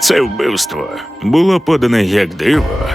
Це вбивство було подане як диво.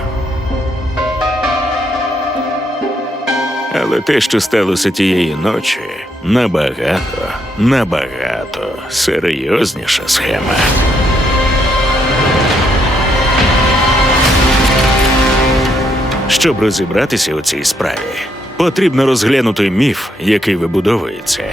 Але те, що сталося тієї ночі, набагато, набагато серйозніша схема. Щоб розібратися у цій справі, потрібно розглянути міф, який вибудовується.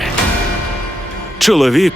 Чоловік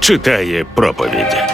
читає проповідь.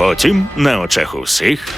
Потім, на очах усіх,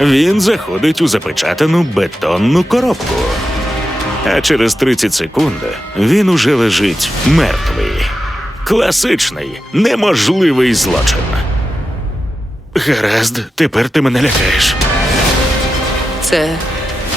він заходить у запечатану бетонну коробку. А через 30 секунд він уже лежить мертвий. Класичний, неможливий злочин. Гаразд, тепер ти мене лякаєш. Це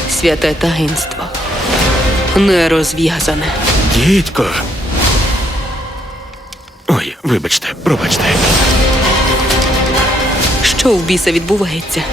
святе таїнство. Не розв'язане. Дідько. Ой, вибачте, пробачте. Що в біса відбувається?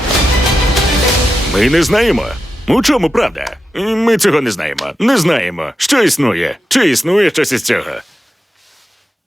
Ми не знаємо. У чому правда? Ми цього не знаємо. Не знаємо, що існує, чи існує щось із цього.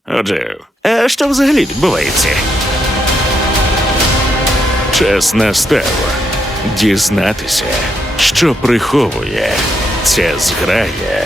Отже, а що взагалі відбувається? Час настав дізнатися, що приховує ця зграя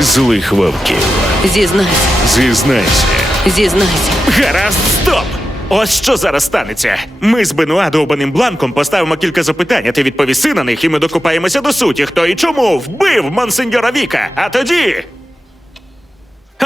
злих вовків. Зізнайся, Зізнайся. зізнайся. Гаразд, стоп! Ось що зараз станеться. Ми з Бенуа довбаним бланком поставимо кілька запитань, а ти відповіси на них, і ми докопаємося до суті, хто і чому вбив монсеньора Віка. А тоді.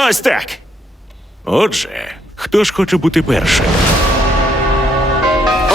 Ось так. Отже, хто ж хоче бути першим?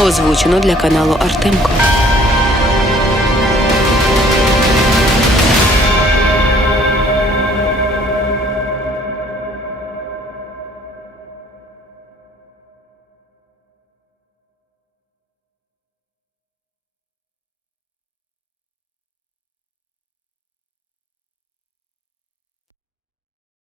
Озвучено для каналу Артемко.